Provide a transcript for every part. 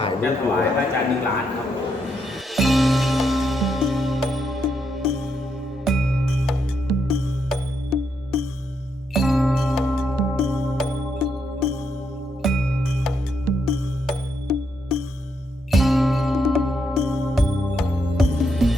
ขายจะถวายพระอาจารย์หนึ่งล้านครับ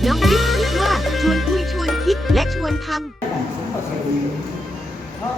น้องคิดคิดว่าชวนคุยชวนคิดและชวนทำ ประเพณีเพราะ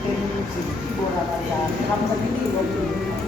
เป็นสิ่งที่โบราณอาจารย์ทำกันที่นี่รวมถึงครับที่บูชาพระพุทธใครมาที่นี่ต้องเป็น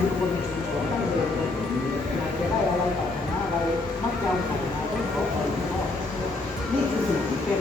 คือคนชุมชนนั่นเองอยากจะได้อะไรปรารถนาอะไรมักจะเอาขันมาต้องขอพรหลวงพ่อนี่คือสิ่งที่เป็น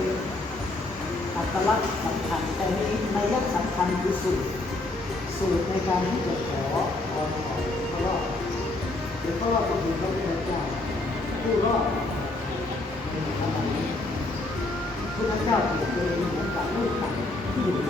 อัตลักษณ์สำคัญแต่ในนัยยะสำคัญคือสูตรสูตรในการที่จะขอพรขอพระรอดหรือเพราะว่าคนอื่นเขาเป็นเจ้าผู้รอดในขณะนี้ พระเจ้าเปรียบเองเหมือนกับลูกไก่ที่อยู่ใน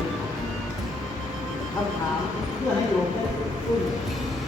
คำถามเพื่อให้โยมได้ฝึกฝน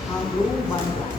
ความรู้บางอย่าง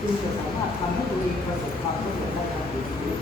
จึงจะสามารถทำให้ตัวเองประสบความสำเร็จได้ในชีวิต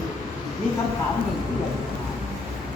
มีคำถามหนึ่งที่อยากจะถาม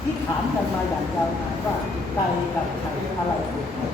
ที่ถามกันมาอย่างยาวนานว่าไก่กับไข่อะไรถูกกัน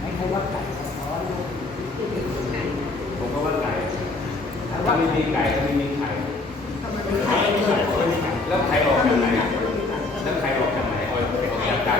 ไม่ใช่ว่าไก่กับน้อย ผมก็ว่าไก่ ถ้าไม่มีไก่ก็ไม่มีไข่แล้วไข่ออกจากไหนแล้วไข่ออกจากไหนออกจากไก่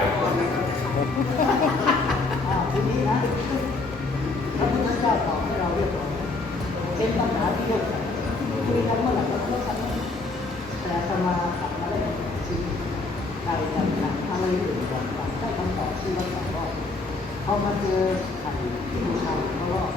อ่าทีนี้นะพระพุทธเจ้าตอบให้เราเรียบร้อยเป็นปัญหาที่เยอะคุยกันเมื่อไหร่ก็เลิกกันแต่อาตมาตัดมาได้จริงไก่กับไข่อะไรอยู่ก่อนกันได้คำตอบที่ว่าสองรอบพอมาเจอไข่ที่บูชาพระรอบ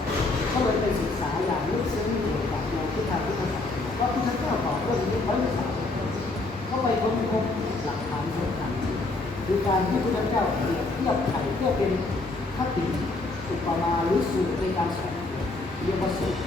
ก็เลยไปศึกษาอย่างลึกซึ้ง เกี่ยวกับแนวพุทธศาสนาว่าพุทธเจ้าตอบเรื่องนี้ไว้ในศาสนาก็ไปค้นพบหลักฐานสำคัญคือการที่พระเจ้าเปรียบเทียบไข่เพื่อเป็นคติอุปมาหรือสูตรในการสอนเรียกว่าสูตร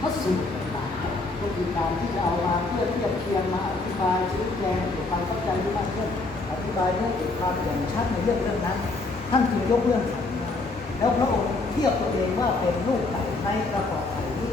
พระสูตรต่างๆก็คือการที่จะเอามาเพื่อเทียบเคียงมาอธิบายชี้แจงเกี่ยวกับความเข้าใจที่มากขึ้นอธิบายเรื่องเกี่ยวกับความอย่างชัดในเรื่องเรื่องนั้น ท่านจึงยกเรื่องไข่มาแล้วพระองค์เทียบตัวเองว่าเป็นลูกไก่ในกระบอกไข่นี้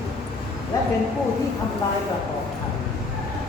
และเป็นผู้ที่ทำลายกระบอกไข่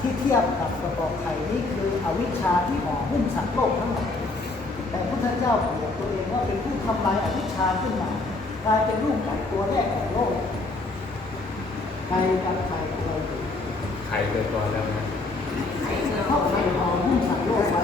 ที่เทียบกับกระบอกไข่นี้คืออวิชชาที่ห่อหุ้มสัตว์โลกทั้งหลายแต่พระพุทธเจ้าเปรียบตัวเองว่าเป็นผู้ทำลายอวิชชาขึ้นมากลายเป็นลูกไก่ตัวแรกของโลกไก่กับไข่อะไรเกิดไข่เกิดก่อนแล้วนะเพราะไข่ห่อหุ้มสัตว์โลกไว้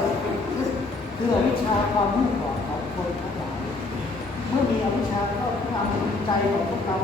คืออวิชชาความหุ้มห่อของคนทั้งหลายเมื่อมีอวิชชาเข้าความสนใจของพวกเรา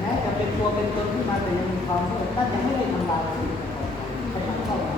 แม้จะเป็นตัวเป็นตนขึ้นมาแต่ยังมีความมืดนั่นยังไม่ได้ทำลายสิ่งต่างๆเข้ามา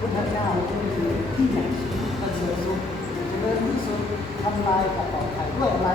พุทธเจ้าคือที่ใหญ่สุดประเสริฐสุดเจริญที่สุดทำลายกับต่อไข่ด้วยอะไร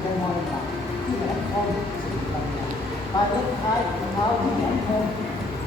ใจมองต่างที่แหลมคมสิ่งต่างๆปลายเล็บท้ายเท้าที่แหลมคม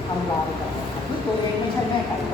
ทำลายกับต่อไข่ด้วยตัวเองไม่ใช่แม่ไก่ไป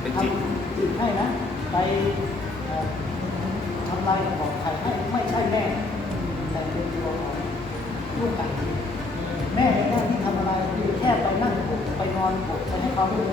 ไปทำจิตให้นะไปทำลายกระบอกไข่ให้ไม่ใช่แม่แต่เป็นตัวของ ลูกไก่แม่ในหน้าที่ทำอะไรคือแค่ไปนั่งไปนอนปลุกไปให้ความรู้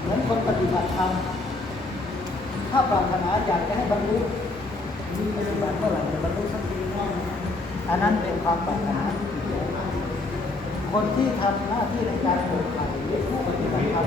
เหมือนคนปฏิบัติธรรมถ้าปรารถนาอยากจะให้บรรลุมีปฏิบัติเมื่อไหร่จะบรรลุสักทีอันนั้นเป็นความปรารถนาคนที่ทำหน้าที่ในการปลุกไข่หรือผู้ปฏิบัติธรรม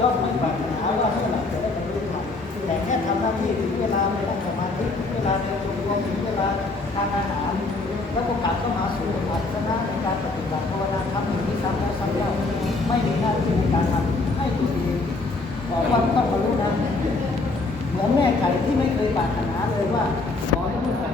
ย่อมไม่ปรารถนาว่าเมื่อไหร่จะได้บรรลุธรรมแต่แค่ทำหน้าที่ถึงเวลาไปนั่งสมาธิถึงเวลาเดินจงกรมถึงเวลาทานอาหาร แล้วก็กลับเข้ามาสู่อัศนะในการปฏิบัติภาวนาทำอย่างนี้ซ้ำแล้วซ้ำเล่าไม่มีหน้าที่ในการทำให้ตัวเองบอกว่าต้องบรรลุนะเหมือนแม่ไก่ที่ไม่เคยปรารถนาเลยว่าขอให้ลูกไก่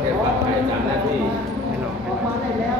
เรียกว่าไข่ตามหน้าที่ออกมาได้แล้ว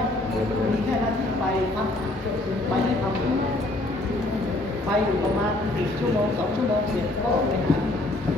มีแค่หน้าที่ไปทำไปให้ทำไปอยู่ประมาณอีกชั่วโมงสองชั่วโมงเสร็จก็ไปหา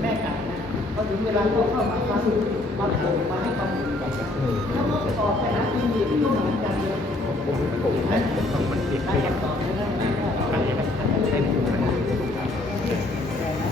แม่ไก่นะ พอถึงเวลาก็เข้ามาฟังมาโผล่มาให้ความรู้แล้วก็ออกไปหากินดีก็เหมือนกันเลยเห็นไหมได้คำตอบใช่ไหม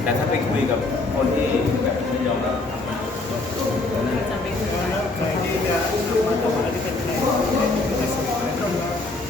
แต่ถ้าไปคุยกับคนที่แบบไม่ยอมรับธรรมะ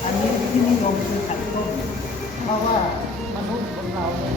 อันนี้ที่นิยมคือไข่ต้มเพราะว่ามนุษย์คนเราเนี่ย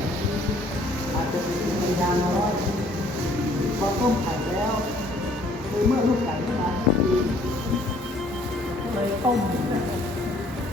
อาจจะมีปัญญาน้อย พอต้มไข่แล้วคือเมื่อลูกไก่ขึ้นมาดีก็เลยต้ม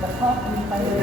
กระเพาะมันไปเลย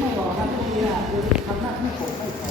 ไม่หรอกครับพี่อะทำหน้าที่ผมไม่พอ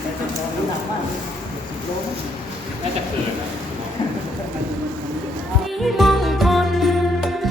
แต่ตอนนี้หนักมากล้มโลน่าจะเกินนะมงคล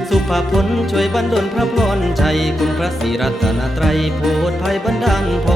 สุภาพลช่วยบรรดลพระพรชัยคุณพระศรีรัตนตรัยโพธิภัยบรรดาลพ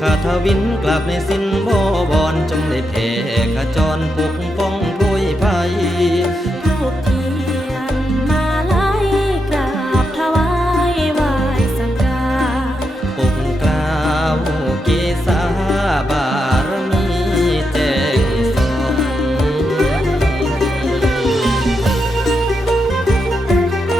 ข้าทวินกลับในสิ้นบ่บอนจงได้แผ่ขจรปกป้อง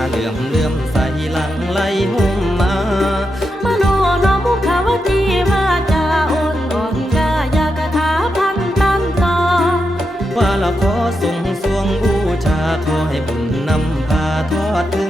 าเหลื่อมเลื่อมใสหลังไหลหุ่มมามโนโนมุขาวจีวาจาอ่อนอ่อนกายากถาพันตันต่อว่าละขอส่งสวงบูชาขอให้บุญนำพาทอดถึง